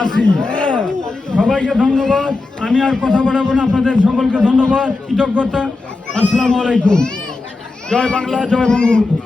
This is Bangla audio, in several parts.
আছি সবাইকে ধন্যবাদ। আমি আর কথা বাড়াবো না। আপনাদের সকলকে ধন্যবাদ। কৃতজ্ঞতা। আসসালামু আলাইকুম। জয় বাংলা, জয় বঙ্গবন্ধু।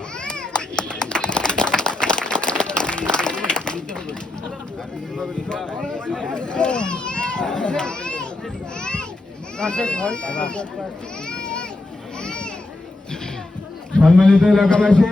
সম্মানিত এলাকাবাসী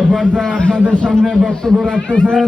এ পর্যায়ে আপনাদের সামনে বক্তব্য রাখতেছেন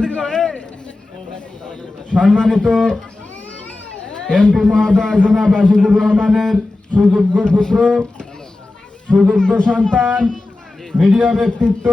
সম্মানিত এমপি মহোদয় জনাব আশিকুর রহমানের সুযোগ্য পুত্র, সুযোগ্য সন্তান, মিডিয়া ব্যক্তিত্ব,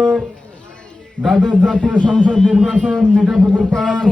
দ্বাদশ জাতীয় সংসদ নির্বাচন, মিঠাপুকুর পাড়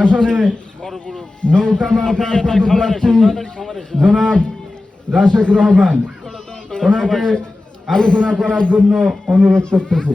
আসনে নৌকা মার্কার পদপ্রার্থী জনাব রাশেক রহমান। ওনাকে আলোচনা করার জন্য অনুরোধ করতেছি।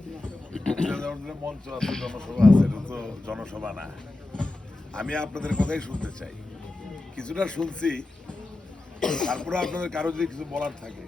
জন্য মঞ্চ আছে জনসভা আছে এটা তো জনসভা না। আমি আপনাদের কথাই শুনতে চাই। কিছুটা শুনছি তারপরে আপনাদের কারও যদি কিছু বলার থাকে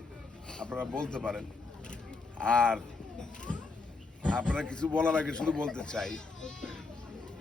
আপনারা বলতে পারেন। আর আপনারা কিছু বলার আগে শুধু বলতে চাই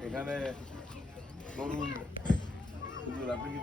এখানে ধরুন আপনি কি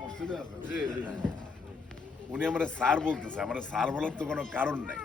উনি আমরা স্যার বলতেছে আমরা স্যার বলার তো কোনো কারণ নাই।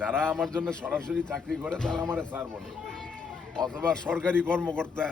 যারা আমার জন্য সরাসরি চাকরি করে তারা আমার স্যার বলে। অথবা সরকারি কর্মকর্তা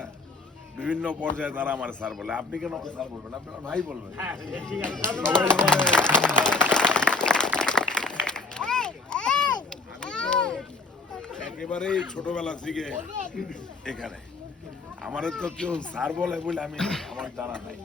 বিভিন্ন পর্যায়ে তারা আমার স্যার বলে। আপনি কেন স্যার বলবেন? আপনি আমার ভাই বলবেন। একেবারেই ছোটবেলা থেকে এখানে। আমার তো কেউ স্যার বলে বলে আমি আমার জানা নাই।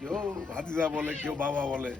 কেউ ভাতিজা বলে কেউ বাবা বলে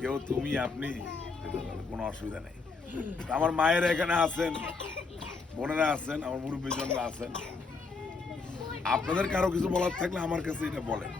কেউ তুমি আপনি কোনো অসুবিধা নেই। আমার মায়েরা এখানে আছেন, বোনেরা আছেন, আমার মুরব্বীজনরা আছেন। আপনাদের কারও কিছু বলার থাকলে আমার কাছে এটা বলেন।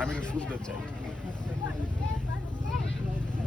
আমি এটা শুনতে চাই।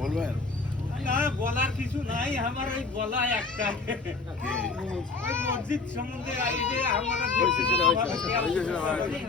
বলবেন? না বলার কিছু নাই আমার ওই বলা একটা। ওই মসজিদ সম্বন্ধে এই যে আমার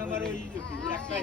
আমার ওই একটাই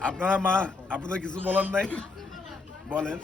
আপনারা মা আপনাদের কিছু বলার নাই? বলেন।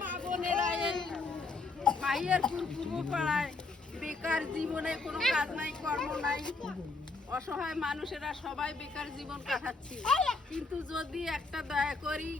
মা বোনেরা এই ভাইয়ের পূর্ব পাড়ায় বেকার জীবনে কোনো কাজ নাই কর্ম নাই। অসহায় মানুষেরা সবাই বেকার জীবন কাটাচ্ছি। কিন্তু যদি একটা দয়া করি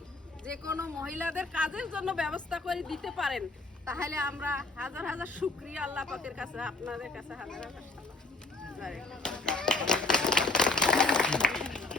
যে কোনো মহিলাদের কাজের জন্য ব্যবস্থা করে দিতে পারেন তাহলে আমরা হাজার হাজার শুক্রিয়া আল্লাহ পাকের কাছে আপনাদের কাছে হাজার হাজার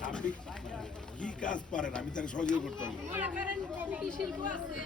আপনি কি কাজ পারেন? আমি তাকে সহযোগিতা করতে পারব। করেন কুটির শিল্প আছে।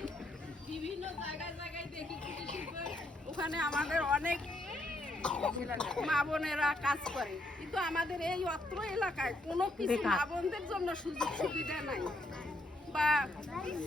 বিভিন্ন জায়গায় জায়গায় দেখি শিল্প। ওখানে আমাদের অনেক মা বোনেরা কাজ করে। কিন্তু আমাদের এই অত্র এলাকায় কোনো কিছু মা বোনদের জন্য সুযোগ সুবিধা নাই। বা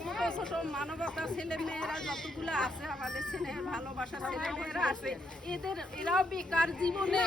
ছোট ছোট মানবতা ছেলে মেয়েরা যতগুলো আছে, আমাদের ছেলে ভালোবাসার ছেলে মেয়েরা আছে, এদের, এরাও বেকার জীবনে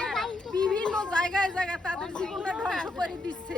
বিভিন্ন জায়গায় জায়গায় তাদের জীবনটা ধ্বংস করে দিচ্ছে।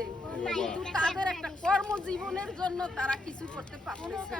কিন্তু তাদের একটা কর্মজীবনের জন্য তারা কিছু করতে পারতেছে।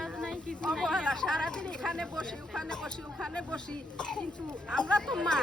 অবহেলা, সারাদিন এখানে বসে, ওখানে বসে, ওখানে বসি। কিন্তু আমরা তো মা,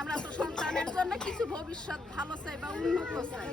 আমরা তো সন্তানের জন্য কিছু ভবিষ্যৎ ভালো চাই বা উন্নত চাই।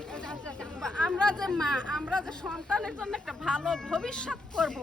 আমরা যে মা, আমরা যে সন্তানের জন্য একটা ভালো ভবিষ্যৎ করব।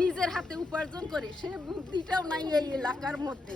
নিজের হাতে উপার্জন করি সে বুদ্ধিটাও নাই এই এলাকার মধ্যে।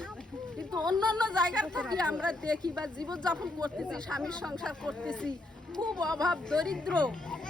কিন্তু অন্য অন্য জায়গার থেকে আমরা দেখি বা জীবনযাপন করতেছি স্বামীর সংসার করতেছি খুব অভাব দরিদ্র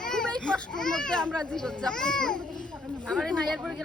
খুবই কষ্টের মধ্যে আমরা জীবনযাপন করি।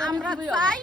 আমার চাই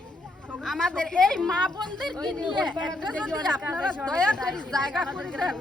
আমাদের এই মা বোনদেরকে নিয়ে একটা যদি আপনারা দয়া করে জায়গা করে দেন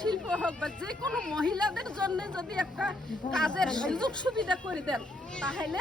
শিল্প হোক বা যে কোনো মহিলাদের জন্য যদি একটা কাজের সুযোগ সুবিধা করে দেন তাহলে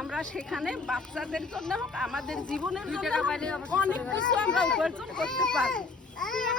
আমরা সেখানে বাচ্চাদের জন্য হোক আমাদের জীবনের জন্য অনেক কিছু আমরা উপার্জন করতে পারব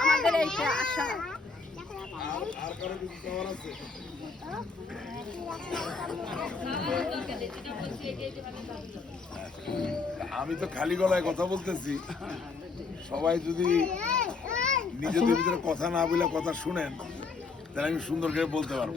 আমাদের এইটা আশা। আর কারও কিছু চাওয়ার আছে আমি তো খালি গলায় কথা বলতেছি। সবাই যদি নিজেদের ভিতরে কথা না বলে কথা শুনেন তাহলে আমি সুন্দর করে বলতে পারব।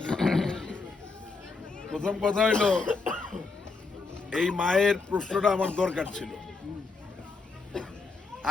প্রথম কথা হইল এই মায়ের প্রশ্নটা আমার দরকার ছিল।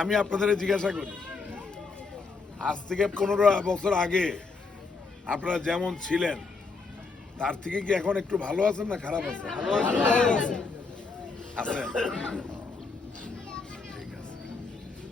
আমি আপনাদের জিজ্ঞাসা করি, আজ থেকে পনেরো বছর আগে আপনারা যেমন ছিলেন, তার থেকে কি এখন একটু ভালো আছেন না খারাপ আছেন।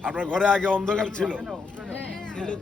আপনার ঘরে আগে অন্ধকার ছিল?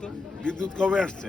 তো বিদ্যুৎ কবে আসছে?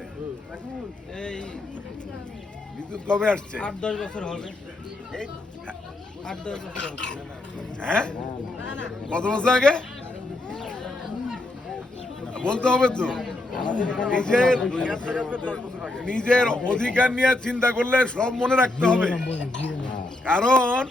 এই বিদ্যুৎ কবে আসছে? আট দশ বছর হবে। আট দশ বছর হ্যাঁ? কত বছর আগে? বলতে হবে তো। নিজের নিজের অধিকার নিয়ে চিন্তা করলে সব মনে রাখতে হবে। কারণ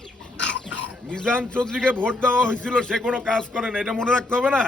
মিজান চৌধুরীকে ভোট দেওয়া হয়েছিল সে কোনো কাজ করে না এটা মনে রাখতে হবে না?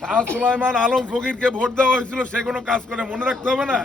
শাহ সুলাইমান আলম ফকিরকে ভোট দেওয়া হয়েছিল, সে কোনো কাজ করে, মনে রাখতে হবে না?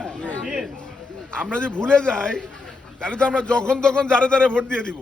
আমরা যদি ভুলে যাই, তাহলে তো আমরা যখন তখন যারে যারে ভোট দিয়ে দিব।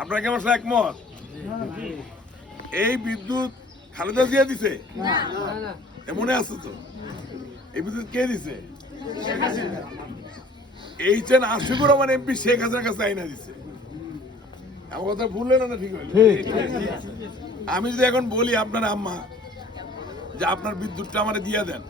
আপনারা কি আমার একমত? এই বিদ্যুৎ খালেদা জিয়া দিছে? মনে আছে তো? এই বিদ্যুৎ কে দিছে? H N Ashikur Rahman MP Sheikh হাসিনার কাছে আইনা দিছে। আমার কথা ভুললেন না ঠিক হইল আমি যদি এখন বলি আপনার আম্মা যে আপনার বিদ্যুৎটা আমার দিয়ে দেন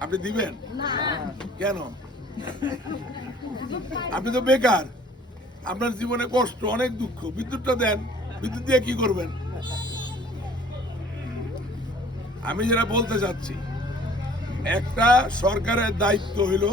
আপনি দিবেন? কেন? আপনি তো বেকার। আপনার জীবনে কষ্ট অনেক দুঃখ। বিদ্যুৎটা দেন বিদ্যুৎ দিয়ে কি করবেন? আমি যেটা বলতে চাচ্ছি একটা সরকারের দায়িত্ব হইল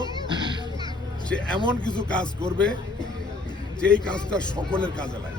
সে এমন কিছু কাজ করবে যেই কাজটা সকলের কাজে লাগে।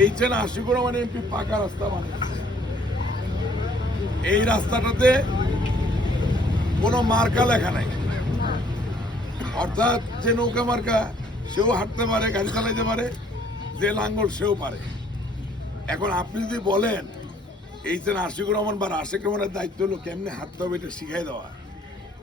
এই চেন আশিকুর মানে এমপি পাকা রাস্তা বানিয়েছে এই রাস্তাটাতে কোনো মার্কা লেখা নাই। অর্থাৎ যে নৌকা মার্কা, সেও হাঁটতে পারে, গাড়ি চালাইতে পারে, যে লাঙ্গল সেও পারে। এখন আপনি যদি বলেন এই যে আশিকুর রহমান বা আশিক রহমানের দায়িত্ব হলো কেমনে হাঁটতে হবে এটা শিখাই দেওয়া,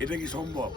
এটা কি সম্ভব?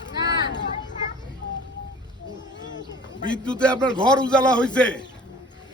বিদ্যুতে আপনার ঘর উজালা হয়েছে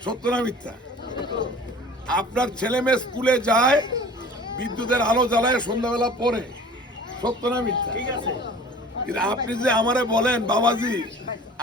সত্য না মিথ্যা? আপনার ছেলে মেয়ে স্কুলে যায় বিদ্যুতের আলো জ্বালায় সন্ধ্যাবেলা পরে সত্য না মিথ্যা? কিন্তু আপনি যে আমারে বলেন বাবাজি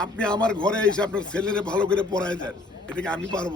আপনি আমার ঘরে এসে আপনার ছেলেরে ভালো করে পড়ায় দেন। এটা কি আমি পারব?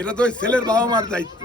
এটা তো ওই ছেলের বাবা মার দায়িত্ব।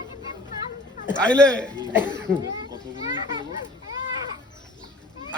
তাইলে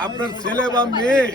আপনার ছেলে বা মেয়ে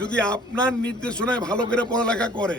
যদি আপনার নির্দেশনায় ভালো করে পড়ালেখা করে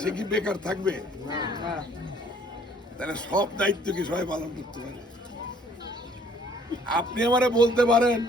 সে কি বেকার থাকবে? তাহলে সব দায়িত্ব কি সবাই পালন করতে পারে? আপনি আমারে বলতে পারেন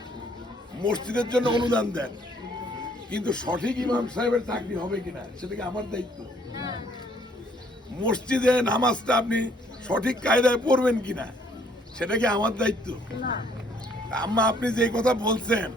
মসজিদের জন্য অনুদান দেন কিন্তু সঠিক ইমাম সাহেবের চাকরি হবে কিনা সেটা কি আমার দায়িত্ব? মসজিদে নামাজটা আপনি সঠিক কায়দায় পড়বেন কিনা সেটা কি আমার দায়িত্ব? আম্মা আপনি যে কথা বলছেন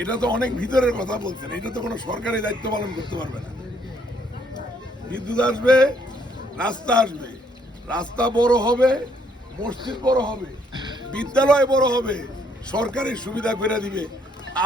এটা তো অনেক ভিতরের কথা বলছেন এটা তো কোনো সরকারি দায়িত্ব পালন করতে পারবে না। বিদ্যুৎ আসবে, রাস্তা আসবে। রাস্তা বড় হবে, মসজিদ বড় হবে, বিদ্যালয় বড় হবে, সরকারি সুবিধা করে দিবে।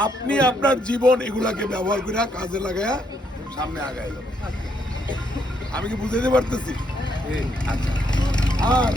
আপনি আপনার জীবন এগুলাকে ব্যবহার করে কাজে লাগায়া সামনে আগায় যাবেন। আমি কি বুঝাইতে পারতেছি? আচ্ছা আর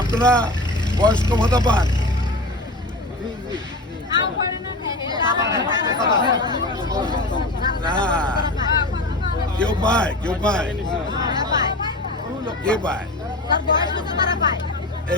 আপনারা বয়স্ক ভাতা পান না কেউ পায় কেউ পায় কে পায়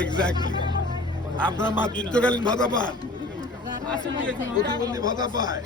এক্স্যাক্টলি আপনার মাতৃত্বকালীন ভাতা পান। প্রতিবন্ধী ভাতা পায়।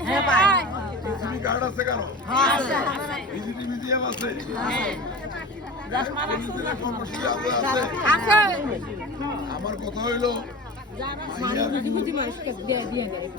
পৃথিবী কার্ড আছে কেন? ভিজিটি মিউজিয়াম আছে। আমার কথা হইল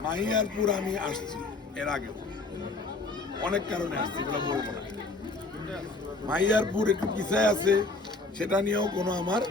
মাহিয়ারপুর আমি আসছি এর আগেও। অনেক কারণে আসছি এগুলো বলব না। মাহিয়ারপুর একটু পিছায় আছে সেটা নিয়েও কোনো আমার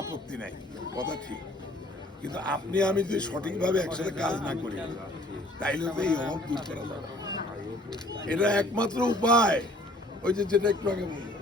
আপত্তি নাই। কথা ঠিক। কিন্তু আপনি আমি যদি সঠিকভাবে একসাথে কাজ না করি তাইলে তো এই অভাব দূর করা যাবে এটা একমাত্র উপায়। ওই যে যেটা একটু আগে বললাম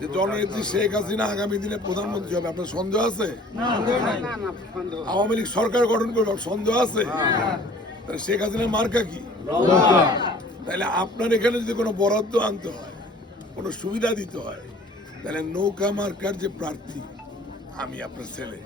যে জননেত্রী শেখ হাসিনা আগামী দিনে প্রধানমন্ত্রী হবে। আপনার সন্দেহ আছে? আওয়ামী লীগ সরকার গঠন করবে সন্দেহ আছে? তাহলে শেখ হাসিনার মার্কা কি? তাহলে আপনার এখানে যদি কোনো বরাদ্দ আনতে হয় কোনো সুবিধা দিতে হয় তাহলে নৌকা মার্কার যে প্রার্থী আমি আপনার ছেলে।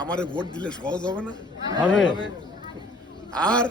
আমারে ভোট দিলে সহজ হবে না? আর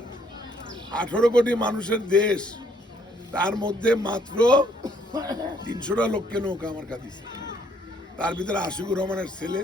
আঠারো কোটি মানুষের দেশ তার মধ্যে মাত্র তিনশোটা লোককে নৌকা আমার দিছে। তার ভিতরে আশিকুর রহমানের ছেলে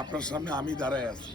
আপনার সামনে আমি দাঁড়ায় আছি।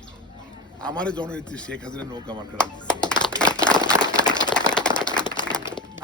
আমারে জননেত্রী শেখ হাসিনা নৌকা আমার দিচ্ছে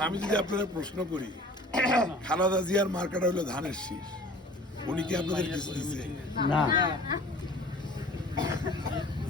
আমি যদি আপনাদের প্রশ্ন করি খালাদা জিয়ার মার্কাটা হলো ধানের শীষ। উনি কি আপনাদের কিছু দিচ্ছে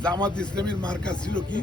জামাত ইসলামের মার্কা ছিল কি?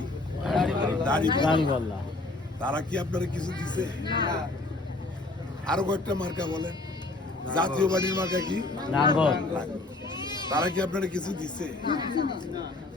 তারা কি আপনারা কিছু দিছে? আরও কয়েকটা মার্কা বলেন। জাতীয় বাড়ির মার্কা কি? তারা কি আপনারা কিছু দিছে?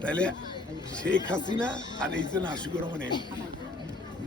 তাহলে শেখ হাসিনা আর এই যে আশিকুর রহমান MP,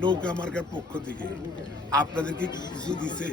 নৌকা মার্কার পক্ষ থেকে আপনাদেরকে কি কিছু দিছে?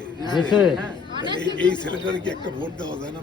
এই- ছেলেটার কি একটা ভোট দেওয়া যায় না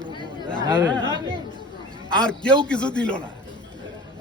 আর কেউ কিছু দিল না।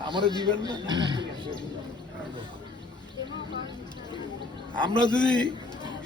আমারে দিবেন না? আমরা যদি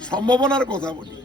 সম্ভাবনার কথা বলি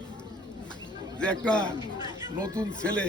যে একটা নতুন ছেলে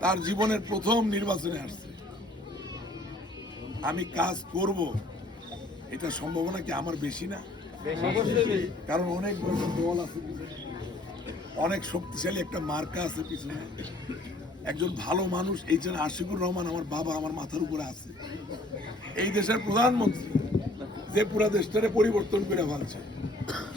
তার জীবনের প্রথম নির্বাচনে আসছে। আমি কাজ করব এটা সম্ভাবনা কি আমার বেশি না? কারণ অনেক বড় দল আছে অনেক শক্তিশালী একটা মার্কা আছে পিছনে। একজন ভালো মানুষ এই জন্য আশিকুর রহমান আমার বাবা আমার মাথার উপরে আছে। এই দেশের প্রধানমন্ত্রী যে পুরা দেশটারে পরিবর্তন করে ফেলছে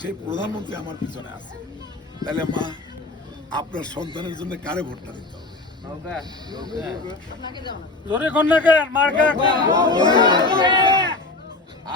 সেই প্রধানমন্ত্রী আমার পিছনে আছে। তাহলে মা আপনার সন্তানের জন্য কারে ভোটটা দিতে হবে? জোরে কন্যা মার্কা।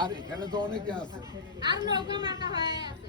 আর এখানে তো অনেকে আছে। আর নৌকা মার্কা হয়ে আছে।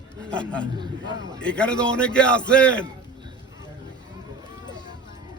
এখানে তো অনেকে আছেন।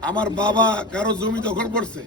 আমার বাবা কারও জমি দখল করছে?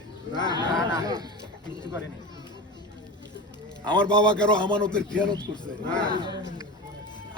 আমার বাবা কারও আমানতের খেয়ানত করছে?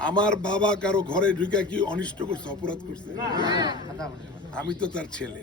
আমার বাবা কারও ঘরে ঢুকে কি অনিষ্ট করছে অপরাধ করছে? আমি তো তার ছেলে।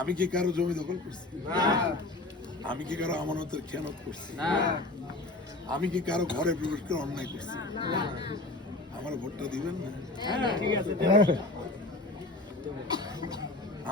আমি কি কারও জমি দখল করছি? আমি কি কারও আমানতের খেয়ানত করছি? আমি কি কারও ঘরে প্রবেশ করে অন্যায় করছি? আমার ভোটটা দিবেন না?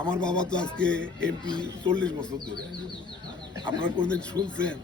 আমার বাবা তো আজকে এমপি চল্লিশ বছর ধরে। আপনারা কোনদিন শুনছেন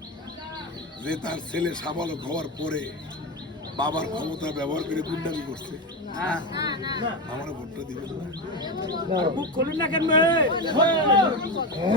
যে তার ছেলে সাবালক হওয়ার পরে বাবার ক্ষমতা ব্যবহার করে গুন্ডামি করছে। আমার ভোটটা দিবেন না।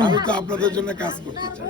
আমি তো আপনাদের জন্য কাজ করতে চাই।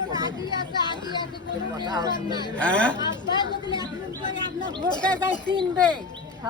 হ্যাঁ?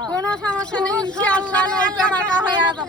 কোনো সমস্যা নেই ইনশাআল্লাহ হয়ে যাবে হয়ে যাবে।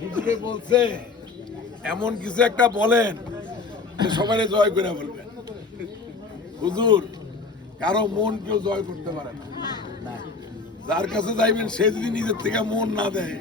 হুজুরে বলছে এমন কিছু একটা বলেন। সবাই জয় করে বলবেন। হুজুর, কারও মন কেউ জয় করতে পারে না। যার কাছে যাইবেন, সে যদি নিজের থেকে মন না দেয়,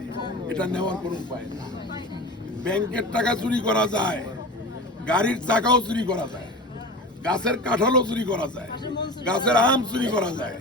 এটা নেওয়ার কোনো উপায় না ব্যাংকের টাকা চুরি করা যায়, গাড়ির চাকাও চুরি করা যায়, গাছের কাঁঠালও চুরি করা যায়, গাছের আম চুরি করা যায়।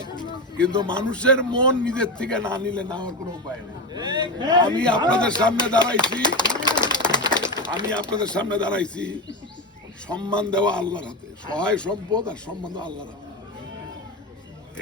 কিন্তু মানুষের মন নিজের থেকে না নিলে নেওয়ার কোনো উপায় নেই। আমি আপনাদের সামনে দাঁড়াইছি। আমি আপনাদের সামনে দাঁড়াইছি। সম্মান দেওয়া আল্লাহর হাতে। সহায় সম্পদ আর সম্মান দেওয়া আল্লাহর হাতে।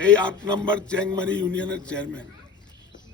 এই আট নম্বর চ্যাংমারি ইউনিয়নের চেয়ারম্যান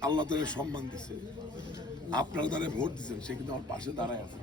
আল্লাহ তাদের সম্মান দিছে। আপনারা তারা ভোট দিচ্ছেন সে কিন্তু আমার পাশে দাঁড়ায় আছে।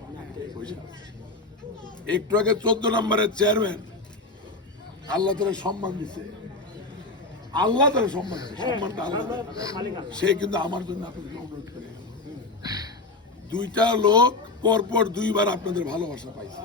একটু আগে চোদ্দ নম্বরের চেয়ারম্যান আল্লাহ তারা সম্মান দিছে। আল্লাহ তারা সম্মান সম্মানটা আল্লাহ সে কিন্তু আমার জন্য আপনাদের অনুরোধ করে। দুইটা লোক পরপর দুইবার আপনাদের ভালোবাসা পাইছে।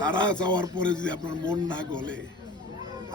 তারা চাওয়ার পরে যদি আপনার মন না গলে,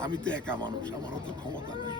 আমি তো একা মানুষ, আমার অত ক্ষমতা নেই।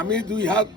আমি দুই হাত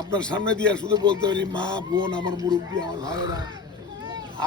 আপনার সামনে দিয়ে শুধু বলতে পারি, মা, বোন, আমার মুরব্বী, আমার ভাইয়েরা,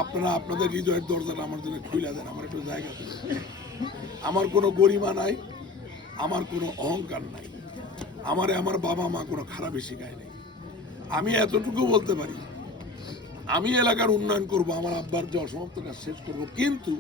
আপনারা আপনাদের হৃদয়ের দরজাটা আমার জন্য খুলে দেন, আমার একটু জায়গা দেন। আমার কোনো গরিমা নাই, আমার কোনো অহংকার নাই, আমারে আমার বাবা মা কোনো খারাপ শিখায় নাই। আমি এতটুকু বলতে পারি আমি এলাকার উন্নয়ন করব, আমার আব্বার যে অসমাপ্ত কাজ শেষ করব। কিন্তু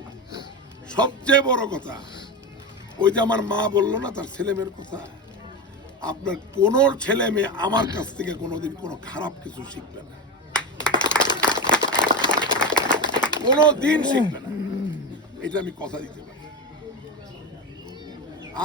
সবচেয়ে বড় কথা, ওই যে আমার মা বলল না, তার ছেলে মেয়ের কথা, আপনার কোন ছেলে মেয়ে আমার কাছ থেকে কোনোদিন কোনো খারাপ কিছু শিখবে না। কোনো দিন শিখবে না। এটা আমি কথা দিতে পারি।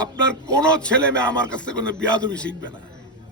আপনার কোন ছেলে মেয়ে আমার কাছ থেকে কোনো বিয়াদবি শিখবে না।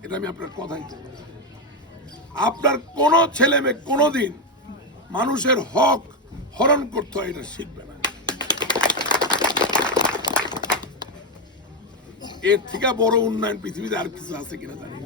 এটা আমি আপনার কথা দিতে পারি আপনার কোন ছেলে মেয়ে কোনোদিন মানুষের হক হরণ করতে হয় এটা শিখবে না। এর থেকে বড় উন্নয়ন পৃথিবীতে আর কিছু আছে কিনা জানি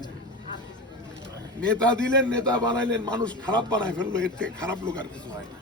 নেতা দিলেন, নেতা বানাইলেন, মানুষ খারাপ বানায় ফেলল, এর থেকে খারাপ লোক আর কিছু হয় না।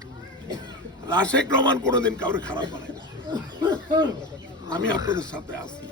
রাশেক রহমান কোনোদিন কাউরে খারাপ বানায় না। আমি আপনাদের সাথে আছি।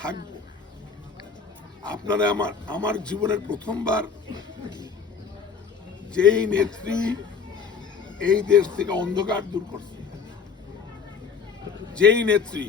থাকব আপনারা আমার আমার জীবনের প্রথমবার যেই নেত্রী এই দেশ থেকে অন্ধকার দূর করছে, যেই নেত্রী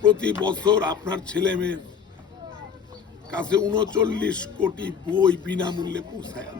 প্রতি বছর আপনার ছেলে মেয়ের কাছে উনচল্লিশ কোটি বই বিনামূল্যে পৌঁছায়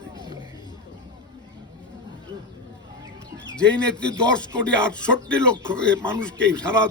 যেই নেত্রী দশ কোটি আটষট্টি লক্ষ মানুষকে সারা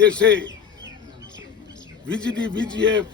দেশে ভিজিডি, ভিজিএফ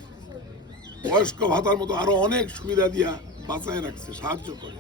বয়স্ক ভাতার মতো আরও অনেক সুবিধা দিয়া বাঁচায় রাখছে, সাহায্য করে।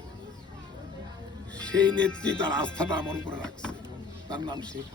সেই নেত্রী তার আস্থাটা আমার উপরে রাখছে। তার নাম শেখ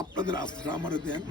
আপনাদের আস্থাটা আমারে দেন।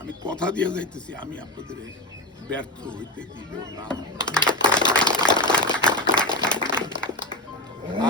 আমি কথা দিয়ে যাইতেছি, আমি আপনাদের ব্যর্থ হইতে দিব না।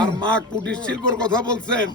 আর মা কুটির শিল্পর কথা বলছেন,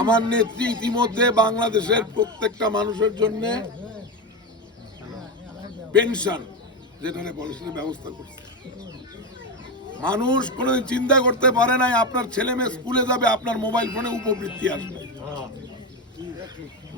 আমার নেত্রী ইতিমধ্যে বাংলাদেশের প্রত্যেকটা মানুষের জন্য পেনশন বলে সেটা ব্যবস্থা করছে। মানুষ কোনোদিন চিন্তা করতে পারে নাই, আপনার ছেলে মেয়ে স্কুলে যাবে, আপনার মোবাইল ফোনে উপবৃত্তি আসবে।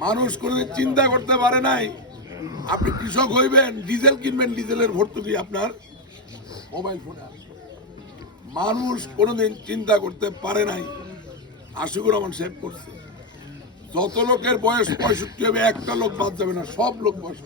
মানুষ কোনোদিন চিন্তা করতে পারে নাই, আপনি কৃষক হইবেন, ডিজেল কিনবেন, ডিজেলের ভর্তুকি আপনার মোবাইল ফোনে মানুষ কোনোদিন চিন্তা করতে পারে নাই, আশিকুর রহমান সেভ করছে। যত লোকের বয়স পঁয়ষট্টি হবে, একটা লোক বাদ যাবে না, সব লোক বয়স।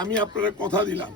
আমি আপনারা কথা দিলাম।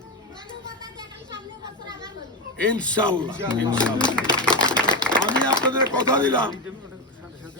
আমি আপনাদের কথা দিলাম,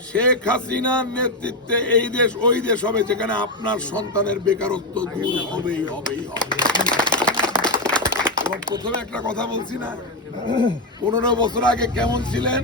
শেখ হাসিনার নেতৃত্বে এই দেশ ওই দেশ হবে যেখানে আপনার সন্তানের বেকারত্ব দূর হবেই হবেই হবে প্রথমে একটা কথা বলছি না, পনেরো বছর আগে কেমন ছিলেন,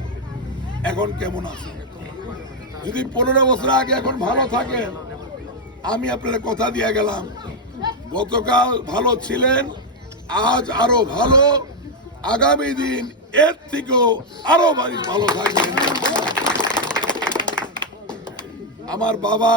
এখন কেমন আছেন? যদি পনেরো বছর আগে এখন ভালো থাকেন, আমি আপনার কথা দিয়ে গেলাম গতকাল ভালো ছিলেন, আজ আরও ভালো। আগামী দিন এর থেকেও আরও ভালো থাকবেন আমার বাবা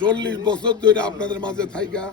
চল্লিশ বছর ধরে আপনাদের মাঝে থাইকা,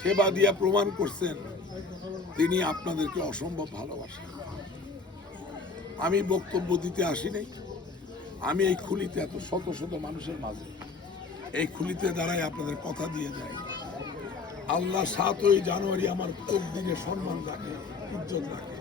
সেবা দিয়া প্রমাণ করছেন, তিনি আপনাদেরকে অসম্ভব ভালোবাসেন। আমি বক্তব্য দিতে আসি নাই। আমি এই খুলিতে এত শত শত মানুষের মাঝে। খুলিতে দাঁড়াই আপনাদের কথা দিয়ে যাই আল্লাহ সাতই জানুয়ারি আমার দিকে সম্মান রাখে ইজ্জত রাখে।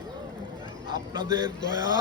আপনাদের দয়া,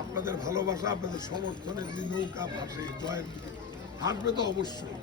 আপনাদের ভালোবাসা, আপনাদের সমর্থনে যদি নৌকা ভাসে, জয়ের হাঁটবে তো অবশ্যই।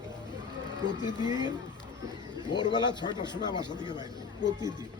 প্রতিদিন ভোরবেলা ছয়টার সময় বাসা থেকে বাইরে। প্রতিদিন।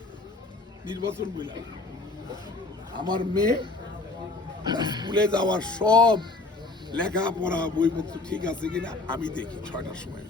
নির্বাচন বইলাম আমার মেয়ে স্কুলে যাওয়ার সব লেখাপড়া বইপত্র ঠিক আছে কিনা, আমি দেখি ছয়টার সময়।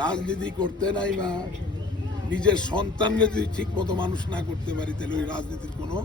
রাজনীতি করতে নাই বা নিজের সন্তানকে যদি ঠিক মতো মানুষ না করতে পারি, তাহলে ওই রাজনীতির কোনো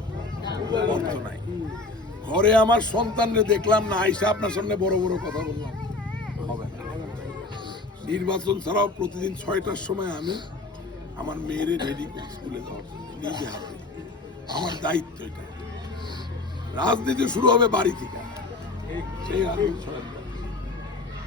অর্থ নাই। ঘরে আমার সন্তানরে দেখলাম না, আইসা আপনার সামনে বড় বড় কথা বললাম। হবে নির্বাচন ছাড়াও প্রতিদিন ছয়টার সময় আমি আমার মেয়েরে রেডি স্কুলে নিজে আমার দায়িত্ব এটা। রাজনীতি শুরু হবে বাড়ি থেকে।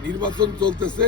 নির্বাচন চলতেছে।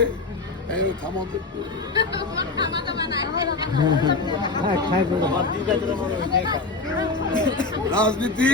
রাজনীতি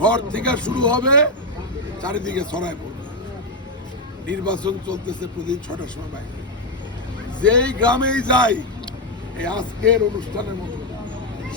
ঘর থেকে শুরু হবে, চারিদিকে ছড়ায় পড়বে। নির্বাচন চলতেছে প্রতিদিন ছটার সময় বাইরে। যেই গ্রামেই যাই, এই আজকের অনুষ্ঠানের মতো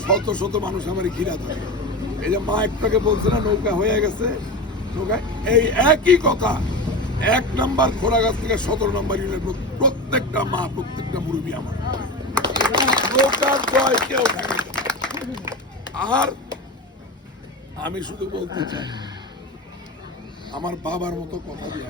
শত শত মানুষ আমার ঘিরা ধরে। এই যে মা একটাকে বলছে না, নৌকা হয়ে গেছে এই একই কথা, এক নাম্বার খোরাগাছ থেকে সতেরো নাম্বার প্রত- প্রত্যেকটা মা, প্রত্যেকটা মুরব্বী আমার। আর আমি শুধু বলতে চাই, আমার বাবার মতো কথা দিয়ে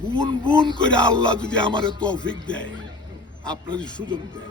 বুন বুন করে আল্লাহ যদি আমারে তৌফিক দেয়, আপনার সুযোগ দেয়,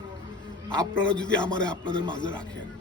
আপনারা যদি আমারে আপনাদের মাঝে রাখেন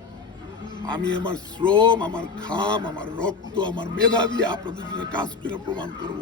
আমি আমার শ্রম, আমার খাম আমার রক্ত, আমার মেধা দিয়ে আপনাদের জন্য কাজ করে প্রমাণ করব।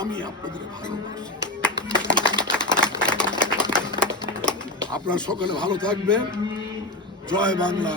আমি আপনাদের ভালোবাসি। আপনারা সকলে ভালো থাকবেন। জয় বাংলা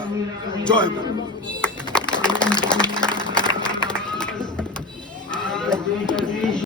জয় বাংলা।